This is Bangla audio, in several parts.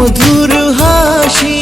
মধুর হাসি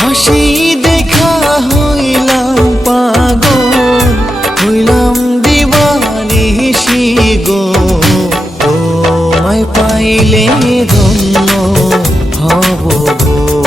হাসি দেখা হইলাম পাগল হইলাম দিবানিসি গো তোমায় পাইলে ধন্য হব গো।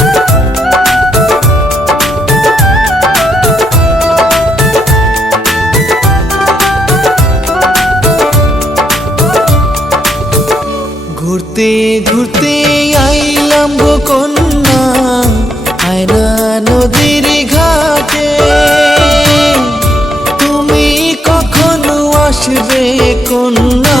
কন্যা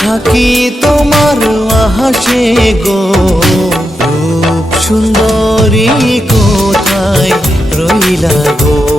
থাকি তোমার আহাসে গো। রূপ সুন্দরী কোথায় রইলা গো?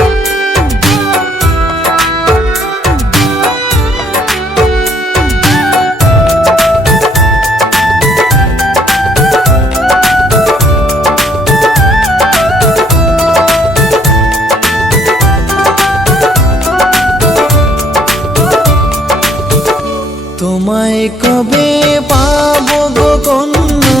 তোমায় কবে পাব গো কন্যা?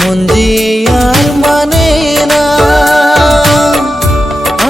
মন আর মানে না।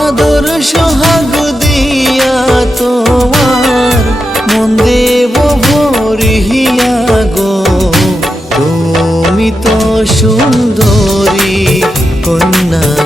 আদর সোহাগ দিয়া তোমার মন দেব ভরিয়া গো। তুমি তো সুন্দরী কন্যা।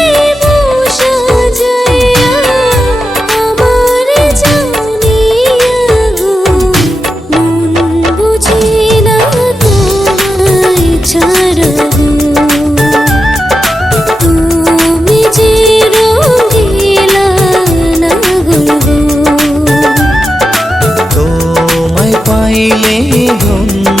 ধন্য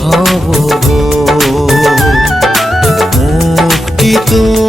হব মুক্তি তো